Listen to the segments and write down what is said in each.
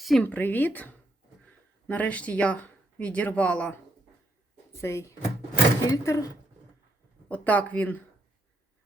Всім привіт! Нарешті я відірвала цей фільтр. Отак він.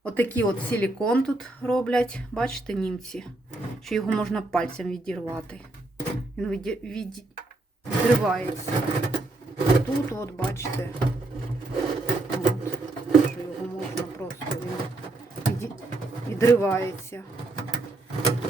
Отакий от силікон тут роблять. Бачите, німці, що його можна пальцем відірвати. Він відривається. Тут, от, бачите, от, що його можна просто він від... відривається.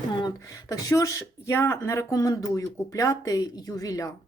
От. Так що ж, я не рекомендую купляти ювіля.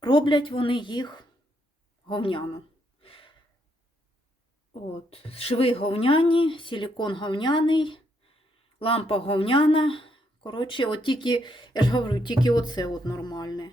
Роблять вони їх говняно. От. Шви говняні, силікон говняний, лампа говняна. Коротше, от тільки, я ж говорю, тільки оце от нормальне.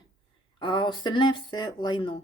А остальне все лайно.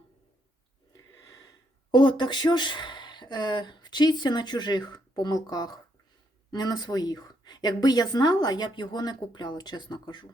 От, так що ж, е, вчіться на чужих помилках, не на своїх. Якби я знала, я б його не купляла, чесно кажу.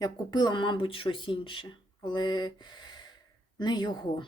Я б купила, мабуть, щось інше, але не його.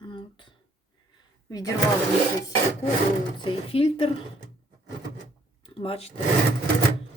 От. Відірвали ми цей сілко, цей фільтр. Бачите,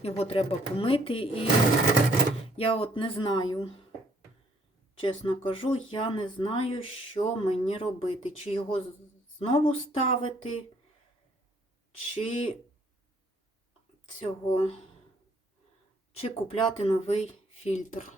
його треба помити. І я от не знаю, чесно кажу, я не знаю, що мені робити. Чи його знову ставити, чи цього, чи купляти новий фільтр.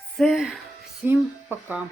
Все, всім пока.